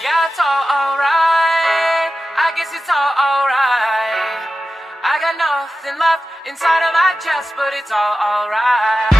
Yeah, it's all alright. I guess it's all alright. I got nothing left inside of my chest, but it's all alright.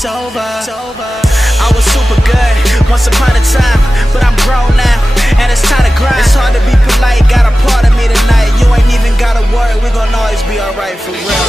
it's over. I was super good once upon a time, but I'm grown now, and it's time to grind. It's hard to be polite, got a part of me tonight. You ain't even gotta worry, we gon' always be alright for real.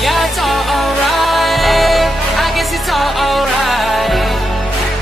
Yeah, it's all alright. I guess it's all alright.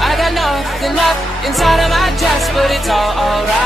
I got nothing left inside of my chest, but it's all alright.